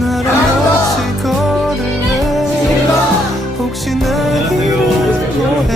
나랑 같이 걸을래 혹시 내일은 뭐해.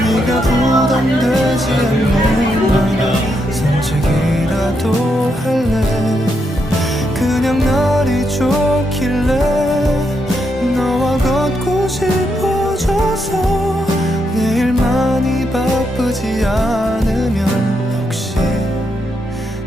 네가 부담되지 않는 산책이라도 할래. 그냥 날이 좋길래 너와 걷고 싶어져서 내일 많이 바쁘지 않으면 혹시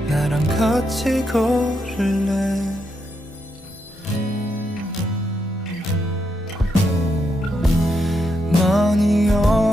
나랑 같이 걸을래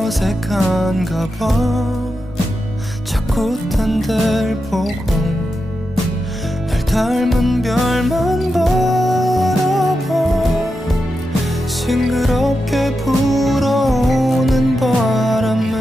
어색한가 봐. 자꾸 딴 데를 보고 날 닮은 별만 바라봐. 싱그럽게 불어오는 바람은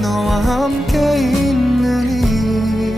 너와 함께 있는 이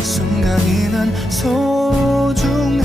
순간이 난 소중해.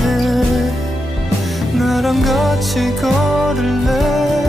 나랑 같이 걸을래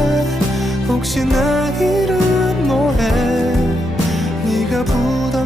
혹시 내일은 뭐해? 네가 부담